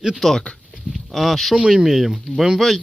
Итак, а что мы имеем? BMW...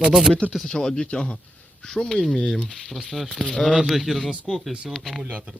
Надо вытерти сначала объектив. Ага. Что мы имеем? Просто що в гаражі хер наскок і сів акумулятор.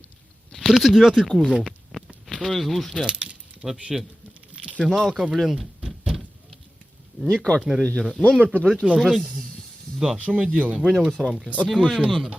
39 кузов. То есть глушняк. Вообще. Сигналка, блин. Никак не реагирует. Номер предварительно Що уже ми... с- Да, що ми делаем? вынял из рамки. Снимаем Откручиваем. номер.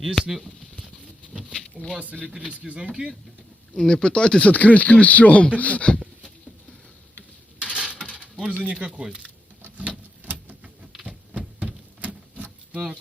Если у вас электрические замки, Не пытайтесь открыть ключом. пользы никакой. Так.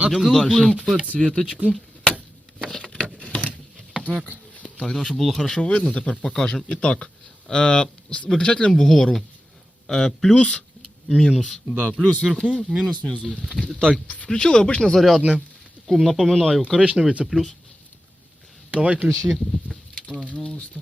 Идем Откручиваем подсветочку. Так. Так, давай, щоб було хорошо видно, тепер покажемо. І так, е, з виключателем вгору. Е, плюс, мінус. Да, плюс вверху, минус внизу. І так, включили обичне зарядне. Кум, напоминаю, коричневий це плюс. Давай ключі. Пожалуйста.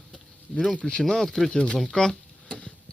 Беремо ключі на відкриття замка.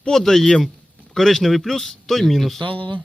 Подаємо коричневий плюс, той мінус. Металлово.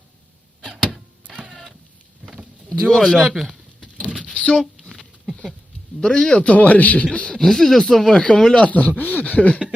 Дело в Вуаля. шляпе. Все. Дорогие товарищи, носите с собой аккумулятор.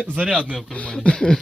Зарядная в кармане.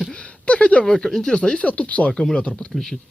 Да хотя бы, акку- интересно, а если от тупса аккумулятор подключить?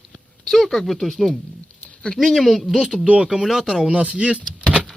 Все, как бы, то есть, ну, как минимум, доступ до аккумулятора у нас есть,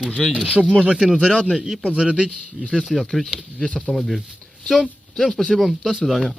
Уже есть. чтобы можно кинуть зарядный и подзарядить, и вследствие открыть весь автомобиль. Все, всем спасибо, до свидания.